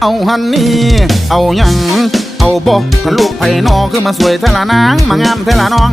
เอาหันนี่ เอาหยัง เอาบอกถ้าลูกไผ่นอคือมาสวยเทละนางมางามเทละน้อง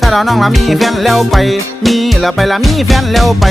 ถ้าเราน้องละมีแฟนแล้วไป มีละไปละมีแฟนแล้วไป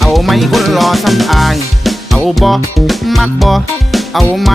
เอาไหมคนรอซ้ำอาย เอาบ่มักบ่เอาไหม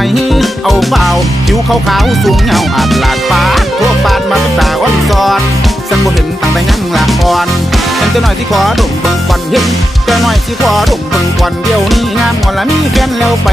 เอาเปล่าผิวขาวขาวๆสูงเงาอาดลาดปาดทั่วปาดมาเป็นตาอ่อนซอน สันบ่เห็นตั้งแต่ยังละอ่อน เห็นแต่น้อยที่ขอดมเบิ่งก่อนเห็นแต่น้อยที่ขอดมเบิ่งก่อนเดี๋ยวนี้งามงอนละมีแฟนแล้วไป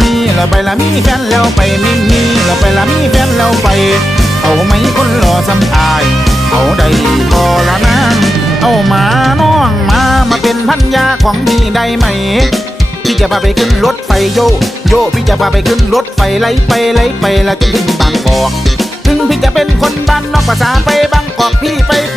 มีละไปละมีแฟนแล้วไปมีมีละไปละมีแฟนแล้วไป เอาไหมคนรอซ้ำอาย เอาได้พอละนางเอามาน้องมามาเป็นพันยาของพี่ได้ไหมพี่จะพาไปขึ้นรถไฟโยโยพี่จะพาไปขึ้นรถไฟไล่ไปไล่ไปแล้วจะถึงบางกอกถึงพี่จะเป็นคนบ้านนอกภาษาไป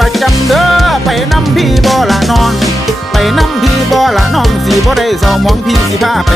ประจำเด้อไปน้ำพี่บ่ละน้อง ไปน้ำพี่บ่ละน้องสีบ่ได้เศร้ามองพี่สิพาไป